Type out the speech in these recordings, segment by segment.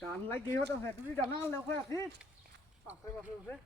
কাম লাগি হতো ফ্যাক্টরি ডানা লেখা আছে পাশে পাশে উঠে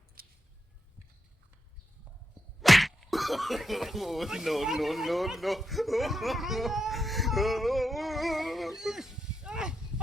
Oh, no, no, no, no.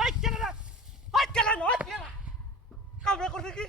ওই চলে না ওই চলে না ওই চলে না কামড়া করছে কি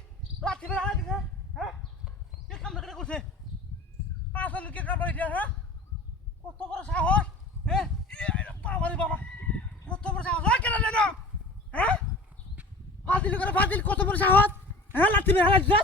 মেরে হারা দিছে হ্যাঁ কে কামড়া করে করছে আসলে কে কামড়া দিয়া হ্যাঁ কত বড় সাহস হ্যাঁ বাবা রে বাবা কত বড় সাহস ওই চলে না হ্যাঁ ফাজিল করে ফাজিল কত বড় সাহস হ্যাঁ লাঠি মেরে হারা দিছে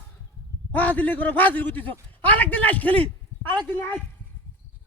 ফাজিল করে ফাজিল বুঝিস আরেকদিন লাইট খেলি আরেকদিন লাইট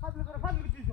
ফাজিল করে ফাজিল বুঝিস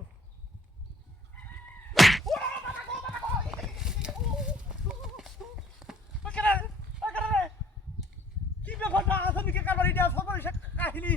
কি ব্যাপারটা আসামিকে কারবারি দেওয়া সবার কাহিনী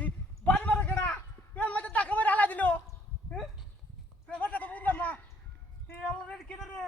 বাড়ি মারা কেনা এর মধ্যে টাকা মেরে হালা দিল হ্যাঁ? ব্যাপারটা তো বুঝলাম না এ আল্লাহর কেন রে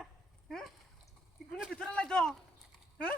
হ্যাঁ গুণের ভিতরে নাই তো হ্যাঁ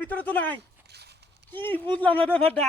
ভিতরে তো নাই কি বুঝলাম না ব্যাপারটা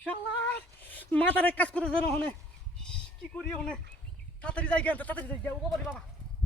শালা মাথার এক কাজ করে যেন হনে কি করি হনে তাড়াতাড়ি যাই গেন তাড়াতাড়ি যাই ও বাবা বাবা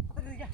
তাড়াতাড়ি যাই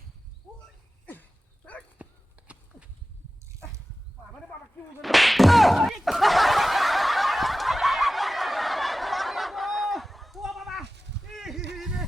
রে বাবা কি ও বাবা ইরে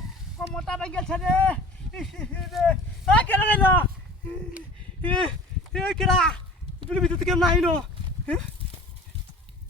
কমটা গেছে রে। কেন রে। না এ এ কেডা তুমি ভিতর থেকে নাই নো।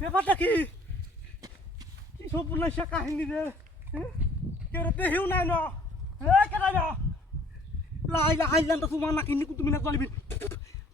ব্যাপারটা কি? কি সম্পূর্ণ সে কাহিনী রে? কেউ দেহিও নাই ন। এ কেডা না লাই লাই জান তো তোমার নাকি নিকু তুমি না চলবি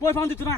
বই ফাউন্ড দিচ্ছ না?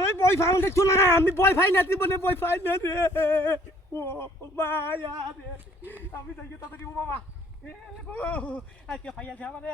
ওই বই ফাউন্ড দিচ্ছ না? আমি বই ফাই না, জীবনে বই ফাই না রে। ও, মায়া রে। আমি যাই তাড়াতাড়ি বাবা আজকে ফাইয়াল যাবা রে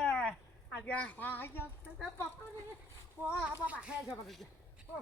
আগে ফাইয়াল বাবা রে ও বাবা হ্যাঁ যাবা রে ও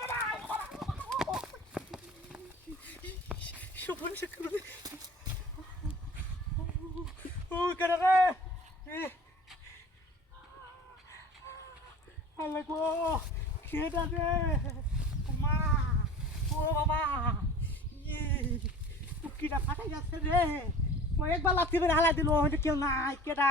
বাবা সুপন শুক্র ও মা ও বাবা ইয়ে পুকিটা ফাটাই যাচ্ছে রে একবার লাথি মেরে হালাই দিল হয়তো কেউ নাই কেডা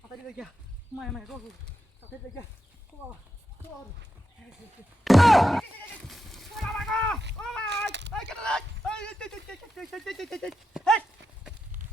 তাড়াতাড়ি দেখে মায় মায় গো তাড়াতাড়ি বাবা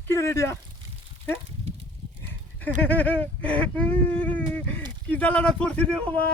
কি রে দিয়া কি জ্বালানা পড়ছি রে বাবা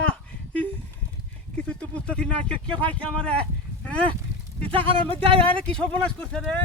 কিছু তো বুঝতেছি না কে কে ভাইছে আমারে হ্যাঁ জায়গার মধ্যে কি সর্বনাশ করছে রে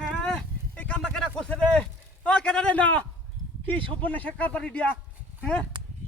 হ্যাঁ করছে রে ও কেনা রে না কি সর্বনাশ কারবারি দিয়া হ্যাঁ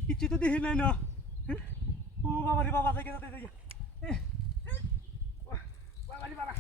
কিছু তো দেখি নাই না হ্যাঁ? ও বাবা রে বাবা দেখে দেখে দেখে বাবা রে বাবা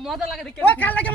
মজা লাগে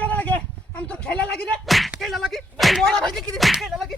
মজা লাগে আমি তো খেলা লাগি রে খেলা লাগি মরা ভাই কি দিছিস খেলা লাগি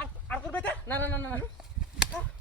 আর আর করবে তে না না না না না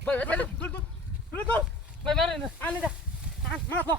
ভাই ভাই ভাই দুল দুল দুল দুল ভাই মারে না আনি দা মা তো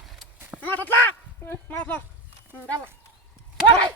মা তো লা মা তো দাও ভাই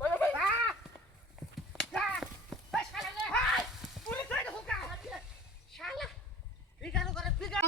ভাই ভাই যা যা এই শালা রে হাই পুলিশ ধরে গেছে কা শালা পিগানো করে পিগানো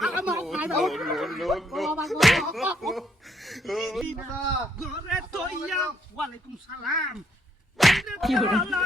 No, no, no, no. ঘরে তৈয়া ওয়ালাইকুম সালাম কি হলো?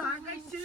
লাগাইছে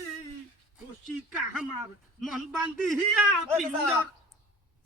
রশি কাহামার মন বান্ধিয়া পিন্দর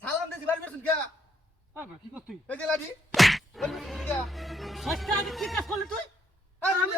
সালাম দিছি বাড়ি করছেন কে কি করছিস? এই যে লাডি সস্তা আগে কি কাজ করলি তুই? আমি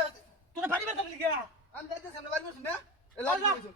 তোর বাড়ি বের করলি গিয়া? আমি যাইতেছি আপনি বাড়ি করছেন না? এই। করছেন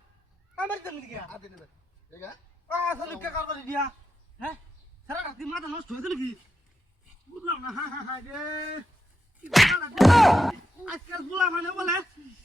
আমার দিন গিয়া? আর দিন ঠিক আছে আসলে কে কাজ করে দিয়া হ্যাঁ? সারা রাত মাথা নষ্ট হয়েছে নাকি? বুঝলাম না হ্যাঁ হ্যাঁ হ্যাঁ রে। কি? আজকাল বুলা মানে বলে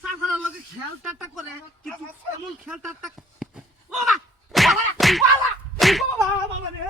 সাসার লগে খেল টাটা করে কিন্তু এমন খেল টাটা ও বাবা বাবা বাবা বাবা রে।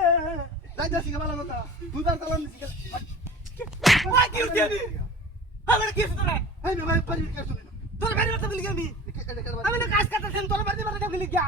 যাইতেছি কে ভালো কথা। দুইবার সালাম দিছি কে ওই কি উঠে আমি আমার কি হচ্ছে তোরা? এই না ভাই বাড়ি কে শুনি তোর বাড়ি বাড়তে বলি আমি? আমি আমি না কাজ করতেছেন তোর বাড়ি বাড়তে বলি গিয়া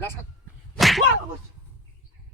গাছ কাট।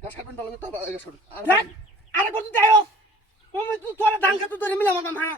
গাছ কাটবেন ভালো কথা গাছ কাট। আর বলতে যাও আমি তো তোরা ধান খেতে তোরে মিলে মামাম হ্যাঁ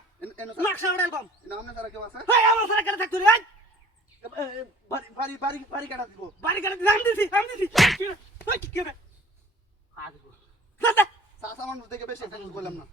নাকশা কম। এন আমনে কেউ আছে? ভাই আমার সারা কেটে থাকতো রে ভাই। এ, এ, বাড়ি- বাড়ি- কাটা দিব। বাড়ি কেটে নাম দিছি নাম দিছি। কি করে দাদা চাষা মানুষ থেকে বেশি একটা করলাম না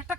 একটা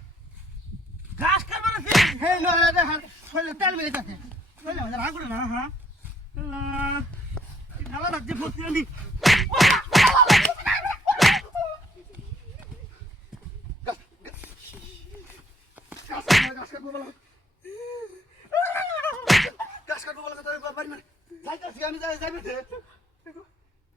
গাছ কার মানে হে লড়াটা হার ফলে তেল বেরিয়ে যাচ্ছে ফলে আমাদের আগুন না হ্যাঁ নালা রাজ্যে বসে আলি গাছ গাছ গাছ কার বলা ঘাস কাটবো বলে কথা বাড়ি মানে যাইতাছি আমি যাই যাইবে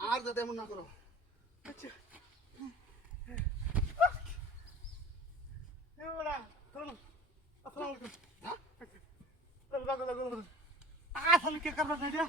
আর যাতে এমন না করো। আচ্ছা। আসলে হ্যাঁ? কে কারণ এটা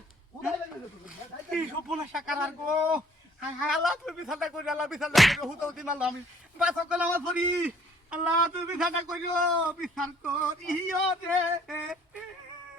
আল্লাহ তুমি বিছানা করিও বিছান করিও রে।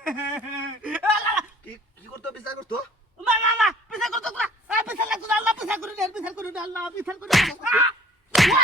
কি- কি করতো? বিচার করতো? না না না বিচার করতে না বিচার লাগতো আল্লাহ বিচার করি রে বিচার করি আল্লাহ বিচার করি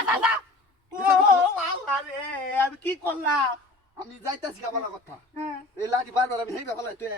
আল্লাহ ও আল্লাহ রে আমি কি করলাম? আমি যাইতাছি আবার কথা। হ্যাঁ। এই লাঠি বারবার আমি হেঁটে ফেলাই তুই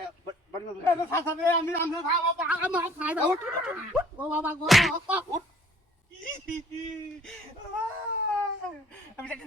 ফাসাবে আমি আমি ভাবো আমার খাই দাও ও বাবা গো উঠ আমি আর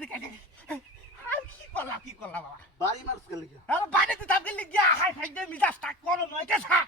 কি করলাম কি করলাম বাবা? বাড়ি মানুষ গেলে কি আর বাড়িতে তাকে লিখিয়া হাই হাই দে মিজাজটা করো নয় সা।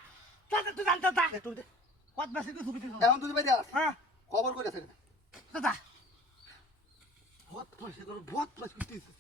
তাতে তুই জানতে তা। একটু দে। কত বেশি কিছু কিছু এখন তুই বাইরে আস হ্যাঁ। খবর করে থাকে দাদা বহুত পয়সা করে বহুত পয়সা করতেছে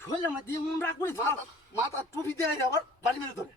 শৈলে মা দিয়ে মুমরা করে মাথা মাথা টুপি দিয়ে আবার বাড়ি মেরে ধরে।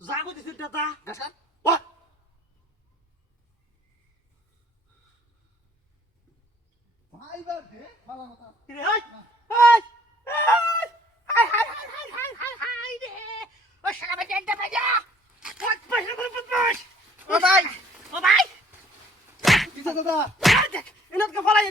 জাগো দিছি দাদা বাহ! ভাই। রে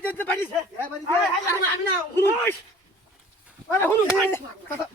দিতে পারিস আমি না হুনুন আরে হুনুন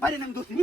বাড়ি নাম দোস্তি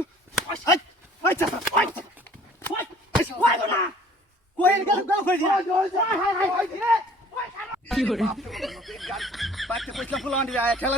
খেলা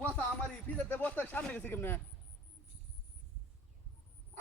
বস্তা আমার বস্তার সামনে গেছে কেমনে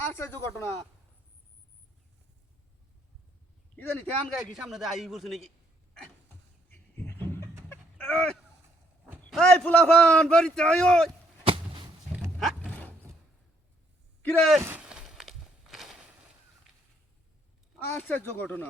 আশ্চর্য ঘটনা। কি জানি ধ্যান গায়ে কি সামনে আই বসে নাকি? এই, ফুলাফান বাড়িতে আয় হ্যাঁ? কি রে? আশ্চর্য ঘটনা।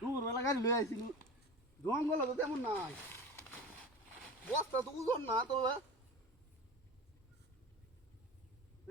দুপুরবেলা গাড়ি লয়ে আইছিল জঙ্গল তো তেমন নাই। বস্তা তো ওজন না তো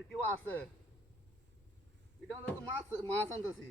কেউ আছে? এটা তো মাছ মাছ আনতেছি।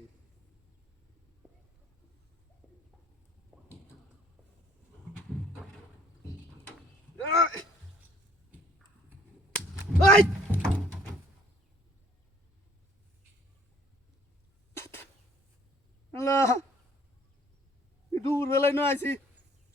দুপুর বেলায় নয় আইছি।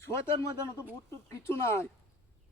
শয়তান ময়দান তো কিছু নাই।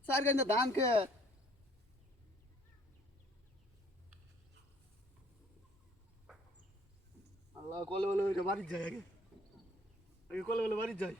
চার গান্ধে ধান কে আল্লাহ কলে বলে ওইটা বাড়ির যায় আগে আগে কলে বলে বাড়ির যাই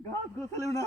ঘাস গোসালে না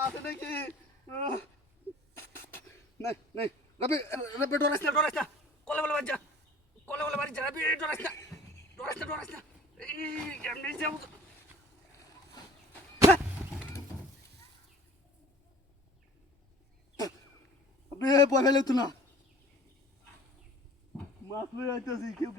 আসে নাকি नाही नाही रबी रबी डोरास ना डोरास ना कोला बोला बाजा कोला बोला बारी रबी डोरास ना डोरास ना डोरास ना এমনি যাও বে বলে তুই না মাছ লই আইতাছি কেউ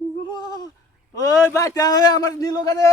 Whoa! ওই বাইটা ওই আমার নীল গানে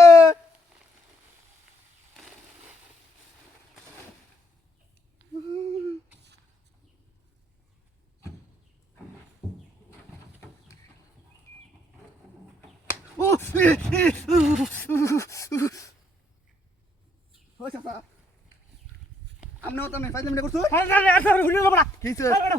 আমনেও তো ফাইজলাম করছ আরে না আরে হুন না। বড়া কি? আরে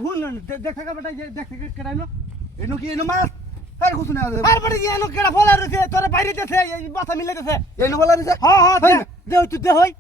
দেখ থাকা বেটা দেখ থাকা কেডাইলো এনো কি এনো মাছ? আর কিছু না আর বড়ি গিয়ে কেডা ফলা রইছে তোরে বাইরে দেছে এই মাথা মিলে দেছে এনো বলা দিছে? হ্যাঁ হ্যাঁ। দে দে তুই দে হই।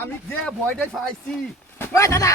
আমি যে ভয়টাই পাইছি। ওই দাদা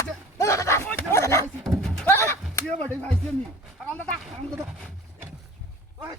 কি ভয়টাই পাইছি আমি? আগাম দাদা আগাম দাদা। ওই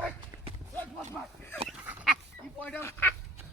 ওই ওই বস বস কি ভয়টা?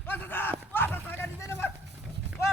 ও দাদা ও দাদা গাড়ি দে না বস ও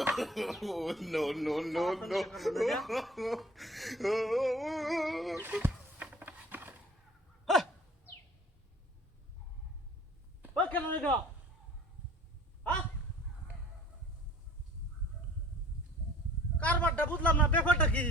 no, no, no, no. কেন রে গো হ্যাঁ কারবারটা বুঝলাম না ব্যাপারটা কি?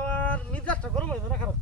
আর মিজাজটা গরম হয়েছে না খারাপ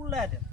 উল্লাই দেন।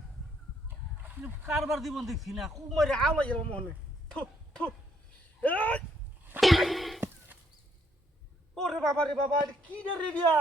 কারবার জীবন দেখছি না। খুব মারে আওয়াজ এরকম মনে থু থু। এই! ওরে বাবা রে বাবা কি রে রে দিয়া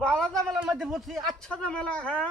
বালা জামেলার মধ্যে বলছি আচ্ছা জামেলা হ্যাঁ?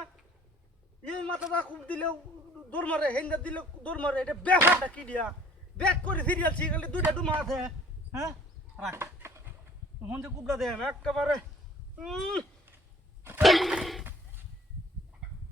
এই মাথাটা খুব দিলে দৌড় মারে হেন্দা দিলে দৌড় মারে, এটা ব্যাপারটা কি দিয়া ব্যাক করে সিরিয়াল শিখালে দুইটা ডুমা আছে হ্যাঁ? রাখ। হন যে কুবলা দেন একেবারে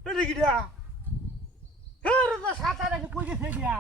এটা কি দিয়া হ্যাঁ সাঁতার কই গেছে দিয়া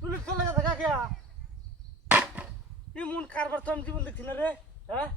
তুই চলে গেছে কাকিয়া। এমন কারবার তো আমি জীবন দেখছি না রে হ্যাঁ?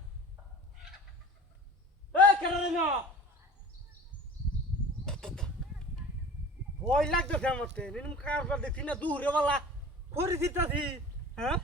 এ কেন রে না? ভয় লাগতেছে আমার তে নিম কারবার দেখছি না দূরে বালা করে দিতাছি হ্যাঁ?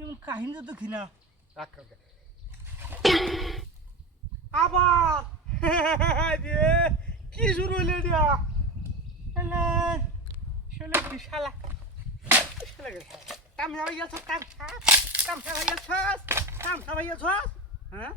এমন কাহিনী তো দেখি না। আবার? কি শুরু হইলে দিয়া শালা শালা গেছে কাম সাবাই গেছ, কাম কাম সাবাই কাম সাবাই গেছ হ্যাঁ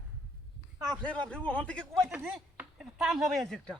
বাপরে বাপরে, ওখান থেকে কুবাইতেছে কাম সাবাই আছে একটা।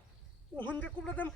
ওখান থেকে কুবলা দেম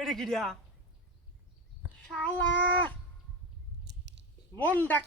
এটা কি দিয়া শালা।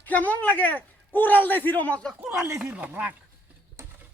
কেমন লাগে? কুড়াল দেছি র মাছ কুড়াল র রাখ।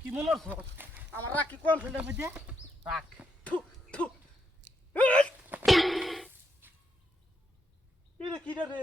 কি মনের সস আমার রাখ কি কম ফেলে রাখ থু থু এই! কি রে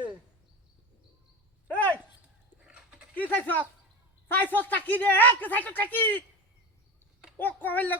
এই চাইছ চাইছ চাকি রে কি চাইছ চাকি? ও কবেলা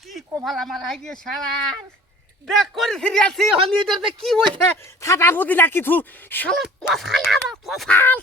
কি কপাল আমার, আই গিয়ে সারার দেখ, করে ফিরে আসি কি হয়েছে ছাতা বুদ্ধি না কিছু। শালা কফাল আমার কফাল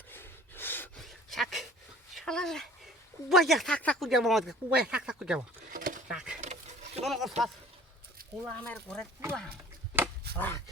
শাক কুবাইয়া থাক থাক করে যাব আমাদের কুবাইয়া থাক থাক করে যাব রাখ মনে কর কুলামের ঘরে কুলাম রাখ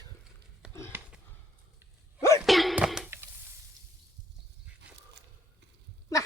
না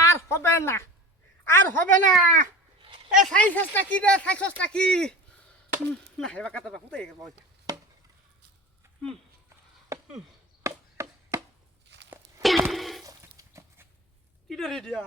আর হবে না আর হবে না এ সাইজটা কি রে সাইজটা কি না এবার কাটা কোথায় গেছে বাবা হুম হুম। কি রেডিয়া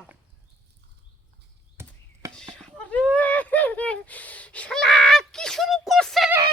শালা কি শুরু করছে রে?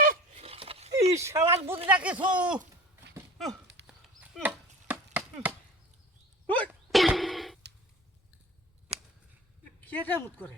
এই বুঝি বুদ্ধি রাখেছো কেটা মুত করে?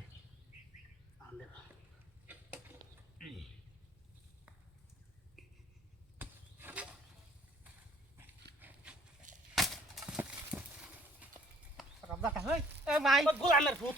রাব্বাটা হই? এ ভাই। গোলামের ফুট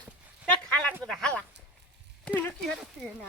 এ খালা করে হালা কি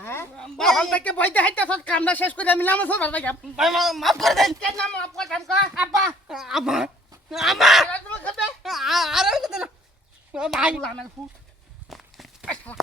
হ্যাঁ? কামটা শেষ করে আমি নামে মাফ করে দেন। কেন নাম? মাফ করে। আব্বা। আব্বা। আব্বা। আর ভাই। গোলামের ফুট এই শালা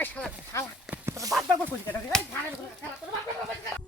এই শালা শালা তোর বাদ দাও কই কেটে এই শালা শালা তোর বাদ দাও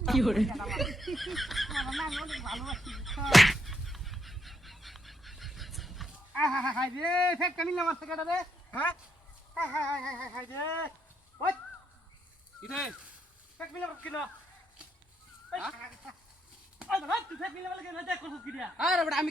কি হ্যাঁ হাই রে ফেক মিলে কিনা মিলে বলে কিনা দেখ কত দিয়া আমি আমি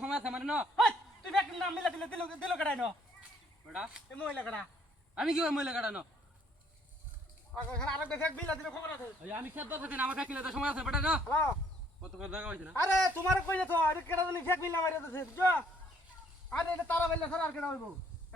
সময় আছে মানে ন তুই ফেক না মিলে দিলে দিল দিল কড়াই ন মহিলা কড়া আমি কি মহিলা কাটানো আগে আরেক ফেক মিলে দিলে খবর আছে আমি খেত দিন আমার ফেক নিলে সময় আছে বড়া না আরে তোমার কইলে তো আরে কেডা জানি ফেক মিল মারিয়া দিছে বুঝছ? আরে এটা তারা বললে স্যার আর কেডা হইব?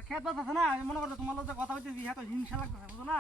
খেত আছে না? মনে করো তোমার লোক কথা হইতেছি হ্যাঁ তো হিংসা লাগতেছে বুঝো না?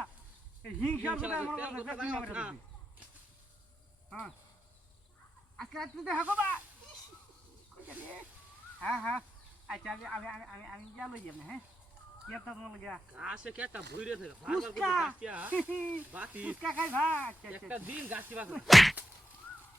এই হিংসা মনে করো হ্যাঁ। আজকে রাত্রে দেখা গো বা। ইস, কই গেলি? হ্যাঁ হ্যাঁ। আচ্ছা আমি আমি আমি আমি আমি গিয়া লই যাম হ্যাঁ? ইয়ারটা তোমার গিয়া আসে কি একটা ভুইরে থেকে ফুচকা। বাতি ফুচকা খাই ভাই আচ্ছা আচ্ছা একটা দিন গাছি বাসা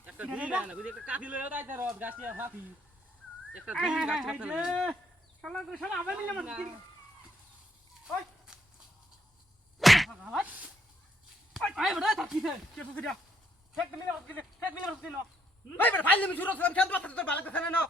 একটা কিনা না বুঝি একটা কাঠি লইও তাই তার রদ গাছি আর একটা আই দিন হাই হাই গাছি হাই বাসা রে শালা তো শালা আবার মিলে মারছি ওই। ওই আই বড়া তা কিছে কে তো দিরা মিলে মারছি ফেক মিলে মারছি না ভাই বড় ফাইল আমি শুরু করলাম খেত বাসা তো ভালো কথা না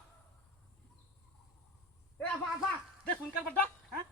এ আফা আফা দেখ শুন কার বাড্ডা হ্যাঁ?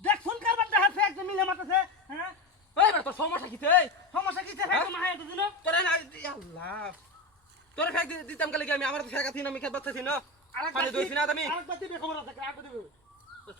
দেখ শুন কার বাড্ডা হ্যাঁ ফেক মিলে মারতেছে হ্যাঁ? ভাই বড় তোর সমস্যা কিছে সমস্যা কি তো দিছিল তোরে আল্লাহ। তোরে ফেক দিতাম কালে আমি? আমার তো ফেক আছি না আমি খেত বাসা না। পানি দইছি না দিবে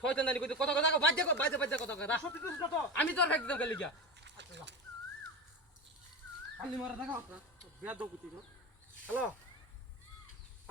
ছয়তান জানি কত কত কথা বাজে বাজে বাজে কথা কথা। আমি তোর ফেক দিতাম কালে গিয়া খালি মারা দেখা বিয়া দো কুতি হ্যালো?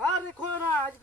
আরে কই না আজ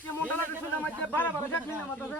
কেমন লাগে শুনে মাঝে বারে বারে ফেক মিলে মারতেছে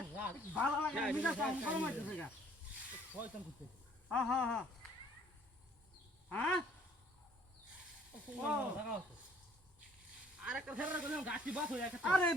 ভালো লাগে মিলে কাম করো মারতেছে গা ছয়তান কুতি হ্যাঁ হ্যাঁ হ্যাঁ। হ্যাঁ করলাম গাছি বাস হয়ে গেছে আরে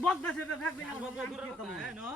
বদলা দূরে কথা মারতেছে হ্যাঁ না।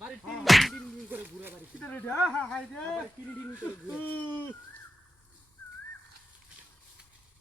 বাড়ি তিন হ্যাঁ। দিন দিন দিন করে ঘুরে বাড়ি। কিটা রে হ্যাঁ হাই রে। তিন দিন করে ঘুরে।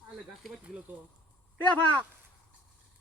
আলে বাচ্চি তো। এ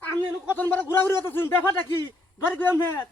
আমি এনে কতন বড় ঘোরাঘুরি হতো শুন ব্যাপারটা কি হেট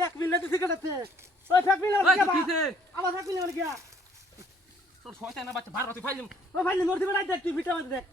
এক মিনিট দিছে ওই ফেক মিলে তো গা কিছে আবার ফেক মিলে মারতে গা তোর বাচ্চা ভার তুই ফাইলিম ও বেলা দেখ তুই ভিটা দেখ।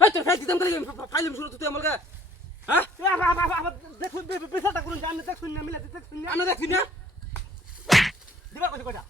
এই তোর ফেক দিতাম কালে ফাইলিম শুরু তুই আমার হ্যাঁ? এ আবার আবার দেখুন বিচারটা করুন জানি দেখ না মিলে দেখ না। আমি দিবা কইছে কইটা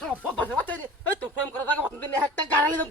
সব বদমাশ বাচ্চা রে। এই তোর প্রেম করা জায়গা বাতুন একটা গাড়ালি দাম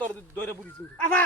তোর দইরা বুড়িছি আবা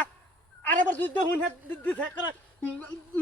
আরেবার তুই দেখুন হেট দিছে করে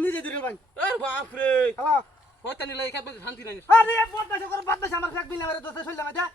নিজে দিল ভাই এই বাপ রে হ্যালো ছয়তান নিলে একা শান্তি নাই আরে বদমাশ করে বদমাশ আমার ফেক মিলে মারে দোস্ত শুনলাম এটা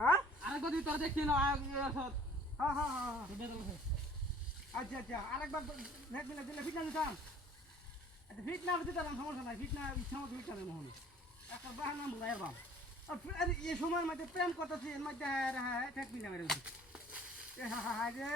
হ্যাঁ? তোর দেখছি না হ্যাঁ হ্যাঁ হ্যাঁ আচ্ছা আচ্ছা আরেকবার ফেক মিলে দিলে ফিট না দিতাম আচ্ছা ফিট না দিতাম সমস্যা নাই ফিট না ইচ্ছা মতো ফিট না মোহন একটা বাহানা বুঝাই বাম আর এই সময়ের মধ্যে প্রেম করতেছি এর মধ্যে হ্যাঁ হ্যাঁ ফেক মিলে মেরে এ হা হা হা রে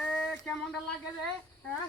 কেমনটা লাগে রে হ্যাঁ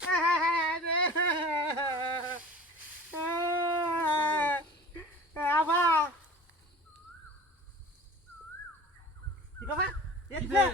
হ্যাঁ হ্যাঁ হ্যাঁ রে আবা কি বাবা কিরে? কি রে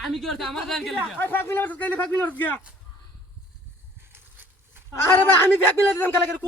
আমি কি করছি আমার জান গেলি ওই ফেক মিলে গেলে ফেক মিলে গিয়া আরে ভাই আমি ব্যাগ মিলে দিতাম কালে করে তো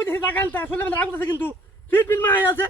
উঠে তো? শুনলে মানে কিন্তু। ফিট ফিট মাই আছে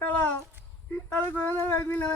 হ্যালো আরে কোন না ফেক মিলে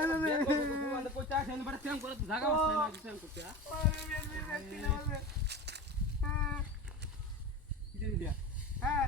পয়সা আছে আমি বড় প্রেম করে জায়গা আছে না প্রেম করতে কি দিয়া হ্যাঁ।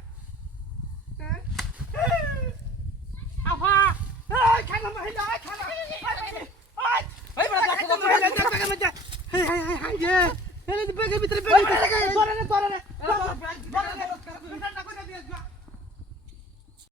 আফা এই খানা মহিলা খানা ভিতরে